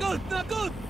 good, not good.